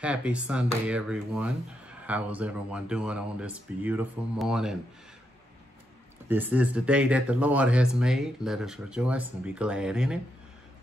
Happy Sunday, everyone. How is everyone doing on this beautiful morning? This is the day that the Lord has made. Let us rejoice and be glad in it.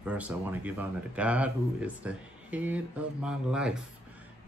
First, I want to give honor to God, who is the head of my life.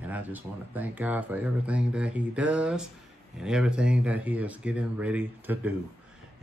And I just want to thank God for everything that he does and everything that he is getting ready to do.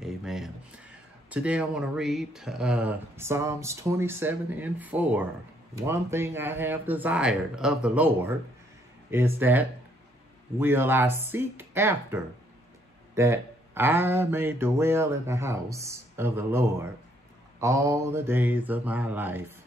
Amen. Today, I want to read uh, Psalms 27 and 4 one thing I have desired of the Lord is that will I seek after that I may dwell in the house of the Lord all the days of my life.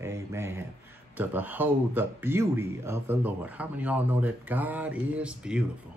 Amen. To behold the beauty of the Lord. How many of y'all know that God is beautiful?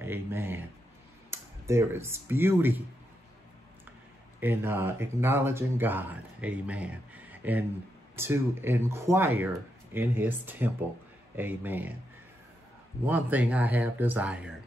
Amen. There is beauty in uh, acknowledging God. Amen. And to inquire in his temple. Amen. One thing I have desired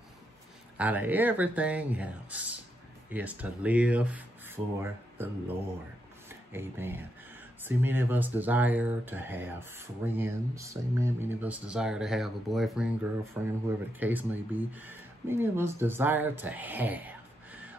out of everything else is to live for the Lord. Amen. See, many of us desire to have friends. Amen. Many of us desire to have a boyfriend, girlfriend, whoever the case may be. Many of us desire to have.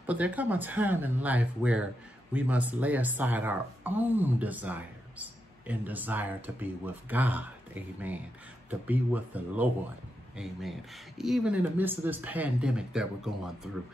But there come a time in life where we must lay aside our own desires and desire to be with God. Amen. To be with the Lord. Amen. Even in the midst of this pandemic that we're going through,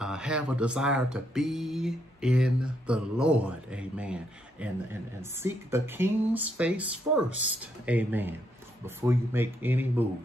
uh, have a desire to be in the Lord. Amen. And, and, and seek the king's face first. Amen. Before you make any move.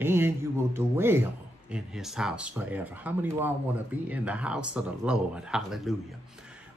And you will dwell in his house forever. How many of y'all want to be in the house of the Lord? Hallelujah.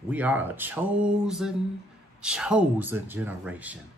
We are a chosen chosen generation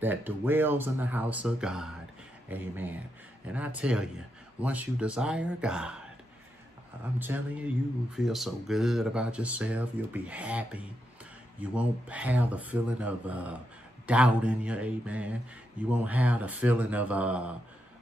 that dwells in the house of God. Amen. And I tell you, once you desire God, I'm telling you, you will feel so good about yourself. You'll be happy. You won't have the feeling of uh, doubt in you, amen. You won't have the feeling of uh,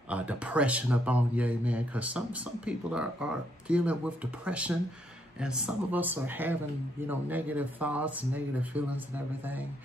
uh, depression upon you, amen. Because some, some people are, are dealing with depression and some of us are having, you know, negative thoughts, negative feelings and everything.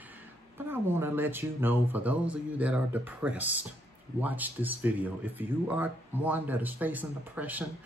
But I want to let you know, for those of you that are depressed, watch this video. If you are one that is facing depression,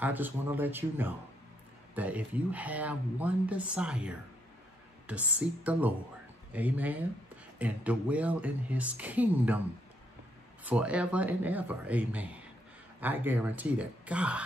I just want to let you know that if you have one desire to seek the Lord, amen, and dwell in his kingdom forever and ever, amen, I guarantee that God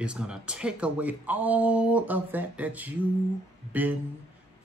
is going to take away all of that that you've been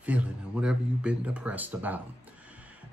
feeling and whatever you've been depressed about.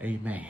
Amen.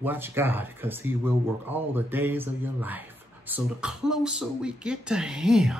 Watch God because he will work all the days of your life. So the closer we get to him,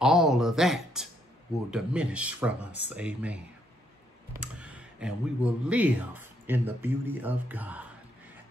all of that will diminish from us. Amen. And we will live in the beauty of God.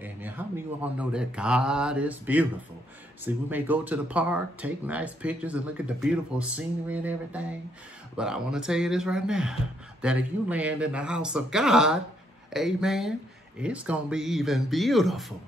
Amen. How many of you all know that God is beautiful? See, we may go to the park, take nice pictures, and look at the beautiful scenery and everything. But I want to tell you this right now, that if you land in the house of God, amen, it's going to be even beautiful.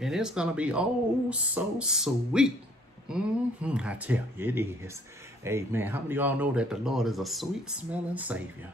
And it's going to be oh so sweet. Mm -hmm, I tell you, it is. Amen. How many of y'all know that the Lord is a sweet smelling Savior?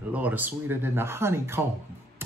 The Lord is sweeter than the honeycomb.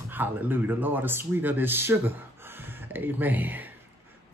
Hallelujah. The Lord is sweeter than sugar. Amen.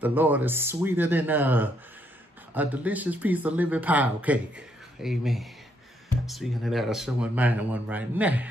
The Lord is sweeter than a, a delicious piece of living pound cake. Amen. Speaking of that, I'm showing mine one right now.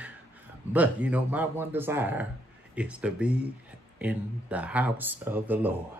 But, you know, my one desire is to be in the house of the Lord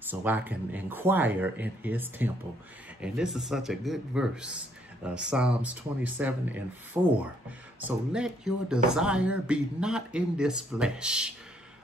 so I can inquire in his temple. And this is such a good verse, uh, Psalms 27 and 4. So let your desire be not in this flesh,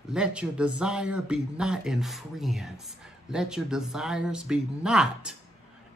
let your desire be not in friends. Let your desires be not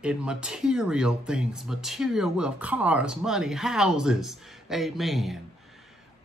in material things, material wealth, cars, money, houses. Amen.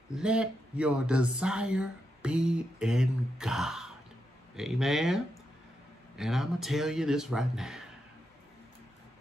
Let your desire be in God. Amen. And I'm going to tell you this right now.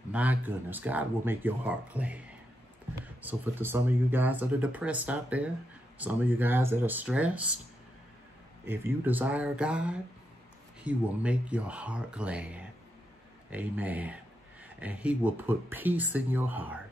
My goodness, God will make your heart glad. So for the, some of you guys that are depressed out there, some of you guys that are stressed, if you desire God, he will make your heart glad. Amen. And he will put peace in your heart.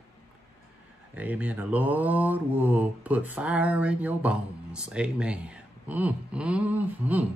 Amen. The Lord will put fire in your bones. Amen. Mm, mm, mm.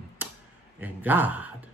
And God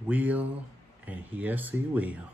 will, and yes, he will,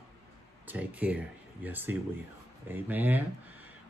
take care. Yes, he will. Amen.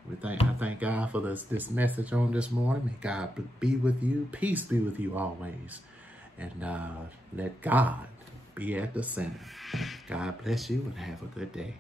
We thank I thank God for this this message on this morning. May God be with you. Peace be with you always. And uh, let God be at the center. God bless you and have a good day.